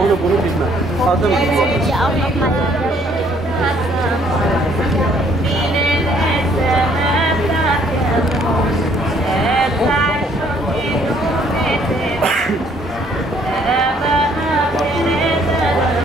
Onu bunu bilmem. Anladın mı?